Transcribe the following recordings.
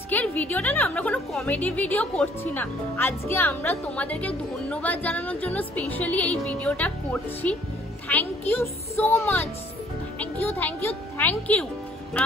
আজকের ভিডিওটা না আমরা কোনো কমেডি ভিডিও করছি না। আজকে আমরা তোমাদেরকে ধন্যবাদ জানানোর জন্য স্পেশালি এই ভিডিওটা করছি। Thank you so much thank you thank you thank you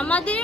আমাদের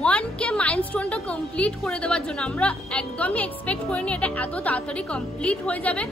ওয়ান কে মাইলস্টোনটা কমপ্লিট করে দেওয়ার জন্য আমরা একদমই এক্সপেক্ট করিনি, এটা এত তাড়াতাড়ি কমপ্লিট হয়ে যাবে।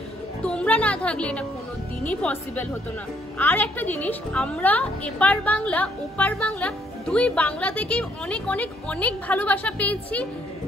তোমরা না থাকলে এটা কোনো দিনই পসিবল হতো না। আর একটা জিনিস, আমরা এপার বাংলা, ওপার বাংলা, দুই বাংলা থেকেই অনেক অনেক অনেক ভালোবাসা পেয়েছি।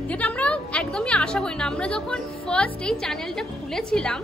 যেটা আমরা একদমই আশা করি না। আমরা যখন ফার্স্ট এই চ্যানেলটা খুলেছিলাম,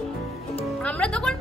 আমরা তখন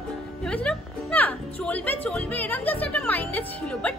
ভেবেছিলাম, না, চলবে চলবে। এরকম জাস্ট একটা মাইন্ডে ছিল। বাট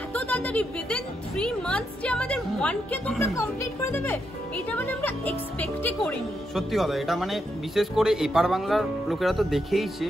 এত তাড়াতাড়ি উইদিন থ্রি মান্থস যে আমাদের ওয়ান কে তোমরা কমপ্লিট করে দেবে, এটা মানে আমরা এক্সপেক্টই করিনি। সত্যি কথা, এটা মানে বিশেষ করে এপার বাংলার লোকেরা তো দেখেইছে,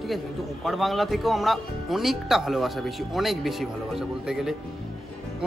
ঠিক আছে? কিন্তু ওপার বাংলা থেকেও আমরা অনেকটা ভালোবাসা বেশি, অনেক বেশি ভালোবাসা বলতে গেলে।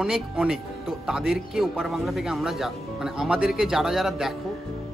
অনেক অনেক। তো তাদেরকে ওপার বাংলা থেকে আমরা যা মানে আমাদেরকে যারা যারা দেখো,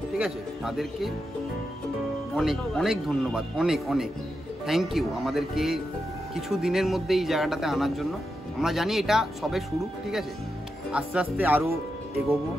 ঠিক আছে? তাদেরকে অনেক অনেক ধন্যবাদ, অনেক অনেক। থ্যাংক ইউ আমাদেরকে কিছু দিনের মধ্যে এই জায়গাটাতে আনার জন্য। আমরা জানি এটা সবে শুরু, ঠিক আছে? আস্তে আস্তে আরও এগোবো।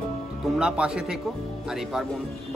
তোমরা পাশে থেকো, আর এপার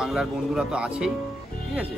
বাংলার বন্ধুরা তো আছেই, ঠিক আছে?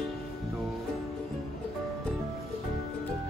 তো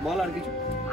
বল আর কিছু।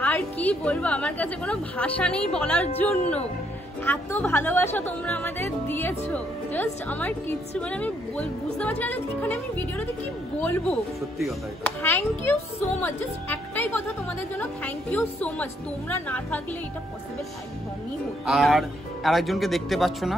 আর কি বলব? আমার কাছে কোনো ভাষা নেই বলার জন্য। এত ভালোবাসা তোমরা আমাদের দিয়েছ। জাস্ট আমার কিছু মানে আমি বল- বুঝতে পারছি না যে এখানে আমি ভিডিওটাতে কি বলব। সত্যি কথা thank you so much just একটাই কথা তোমাদের জন্য থ্যাংক ইউ সো মাচ তোমরা না থাকলে এটা পসিবল একদমই হতো আর আরেকজনকে দেখতে পাচ্ছ না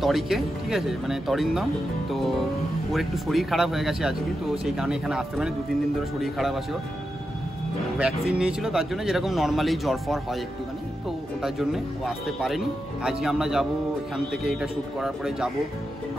তরিকে ঠিক আছে? মানে তরিন্দম। তো ওর একটু শরীর খারাপ হয়ে গেছে আজকে তো সেই কারণে এখানে আসতে মানে দু তিন দিন ধরে শরীর খারাপ আছে ভ্যাকসিন নিয়েছিল তার জন্য যেরকম নর্মালি জ্বর ফর হয় একটুখানি তো ওটার জন্যে ও আসতে পারেনি। আজকে আমরা যাব এখান থেকে এটা শ্যুট করার পরে যাব।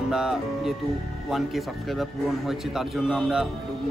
আমরা যেহেতু ওয়ান কে সাবস্ক্রাইবার পূরণ হয়েছে তার জন্য আমরা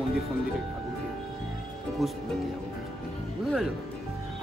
মন্দির ফন্দিরে ঠাকুরকে ঘুষ যাব। বুঝতে পেরেছ?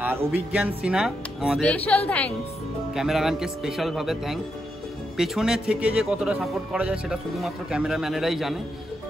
আর অভিজ্ঞান সিনহা আমাদের স্পেশাল থ্যাঙ্কস ক্যামেরাম্যানকে স্পেশালভাবে থ্যাঙ্ক পেছনে থেকে যে কতটা সাপোর্ট করা যায় সেটা শুধুমাত্র ক্যামেরাম্যানেরাই জানে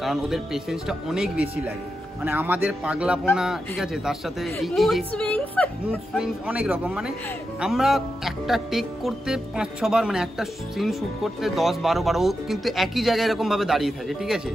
কারণ ওদের পেশেন্সটা অনেক বেশি লাগে। মানে আমাদের পাগলাপোনা ঠিক আছে? তার সাথে এই এই মুড সুইংস অনেক রকম। মানে আমরা একটা টেক করতে পাঁচ ছবার মানে একটা সিন শ্যুট করতে দশ বারো বারো কিন্তু একই জায়গায় এরকম ভাবে দাঁড়িয়ে থাকে ঠিক আছে?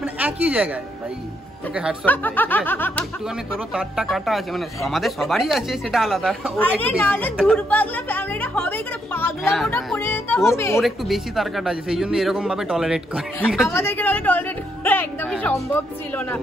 মানে একই জায়গায়। ভাই তোকে হ্যাটসঅপ ঠিক আছে? একটুখানি তোরও তারটা কাটা আছে মানে আমাদের সবারই আছে সেটা আলাদা। ওর একটু বেশি নাহলে দূর পাগলা ফ্যামিলিটা হবে করে পাগলা হ্যাঁ, মোটা হ্যাঁ। করে দিতে ওর হবে। ওর একটু বেশি তার কাটা আছে সেই জন্য এরকম ভাবে টলারেট করে ঠিক আছে? আমাদেরকে নাহলে টয়লেট করা একদমই হ্যাঁ। সম্ভব ছিল না।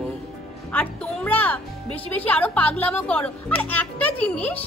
আর তোমরা বেশি বেশি আরও পাগলামো করো। আর একটা জিনিস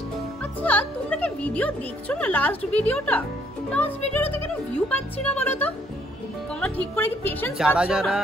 আচ্ছা তোমরা কি ভিডিও দেখছ না লাস্ট ভিডিওটা লাস্ট ভিডিওতে কেন ভিউ পাচ্ছি না বলো তো? তোমরা ঠিক করে কি পেশেন্স যারা যারা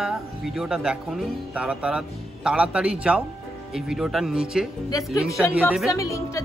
ভিডিওটা দেখোনি তারা তারা তাড়াতাড়ি যাও এই ভিডিওটার নিচে। লিংকটা দিয়ে দেবে।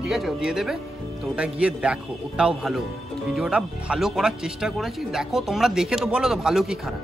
ঠিক আছে দিয়ে দেবে। তো ওটা গিয়ে দেখো ওটাও ভালো। ভিডিওটা ভালো করার চেষ্টা করেছি। দেখো তোমরা দেখে তো বলো তো ভালো কি খারাপ।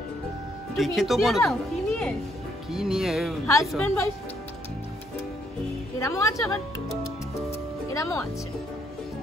দেখে তো বলো তোমরা। কি নিয়ে হাজবেন্ড ওয়াইফ এরামও আছে আবার। এরামও আছে।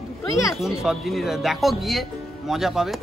দুটোই আছে। কোন সব জিনিস দেখো গিয়ে মজা পাবে।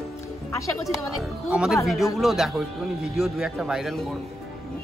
আশা করছি তোমাদের খুব আমাদের ভিডিওগুলো দেখো একটুখানি ভিডিও দু একটা ভাইরাল করো।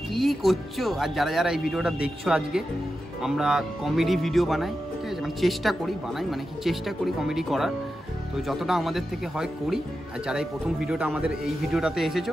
কি করছ? আর যারা যারা এই ভিডিওটা দেখছ আজকে আমরা কমেডি ভিডিও বানাই ঠিক আছে? মানে চেষ্টা করি বানাই মানে কি চেষ্টা করি কমেডি করার। তো যতটা আমাদের থেকে হয় করি। আর যারা এই প্রথম ভিডিওটা আমাদের এই ভিডিওটাতে এসেছ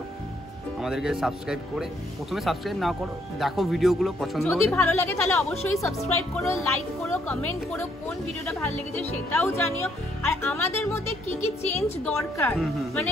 আমাদেরকে সাবস্ক্রাইব করে প্রথমে সাবস্ক্রাইব না করো দেখো ভিডিওগুলো পছন্দ যদি ভালো লাগে তাহলে অবশ্যই সাবস্ক্রাইব করো লাইক করো কমেন্ট করো কোন ভিডিওটা ভালো লেগেছে সেটাও জানিও। আর আমাদের মধ্যে কি কি চেঞ্জ দরকার। মানে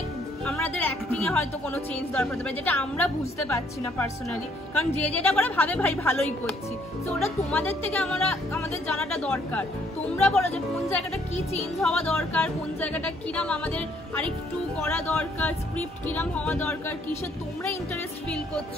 আমাদের অ্যাক্টিং এ হয়তো কোনো চেঞ্জ দরকার হতে পারে যেটা আমরা বুঝতে পারছি না পার্সোনালি কারণ যে যেটা করে ভাবে ভাই ভালোই করছি। তো ওটা তোমাদের থেকে আমরা আমাদের জানাটা দরকার। তোমরা বলো যে কোন জায়গাটা কি চেঞ্জ হওয়া দরকার কোন জায়গাটা কিরাম আমাদের আরেকটু করা দরকার স্ক্রিপ্ট কিরাম হওয়া দরকার কিসে তোমরা ইন্টারেস্ট ফিল করছ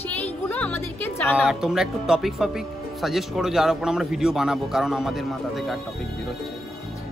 সেইগুলো আমাদেরকে জানাও। আর তোমরা একটু টপিক ফপিক সাজেস্ট করো যার উপর আমরা ভিডিও বানাবো কারণ আমাদের মাথা থেকে আর টপিক বেরোচ্ছে না।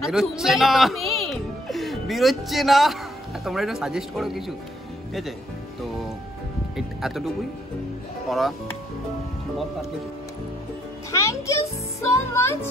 বেরোচ্ছে না। বেরোচ্ছে না। তোমরা একটু সাজেস্ট করো কিছু। ঠিক আছে? তো এতটুকুই। কিছু। থ্যাংক ইউ সো মাচ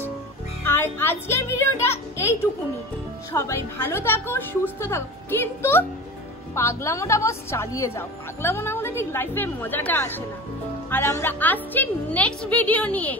আর আজকের ভিডিওটা এইটুকুনি। সবাই ভালো থাকো সুস্থ থাকো। কিন্তু পাগলামোটা বস চালিয়ে যাও। পাগলামো না হলে ঠিক লাইফে মজাটা আসে না। আর আমরা আসছি নেক্সট ভিডিও নিয়ে।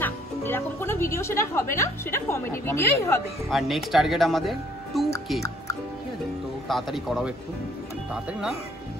না এরকম কোনো ভিডিও সেটা হবে না সেটা কমেডি ভিডিওই হবে। আর নেক্সট টার্গেট আমাদের টু কে তাড়াতাড়ি করাও একটু। মানে তাড়াতাড়ি না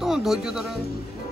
তোমার ধৈর্য ধরে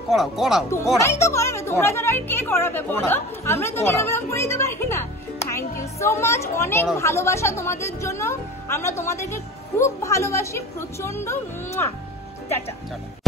করাও করাও করাও তোমরাই তো করাবে তোমরা যারা ছাড়া আর কে করাবে বলো? আমরা তো। নিরবিরম করে দিতে পারি না। থ্যাংক ইউ সো মাচ অনেক ভালোবাসা তোমাদের জন্য। আমরা তোমাদেরকে খুব ভালোবাসি। প্রচণ্ড টাটা। টাটা।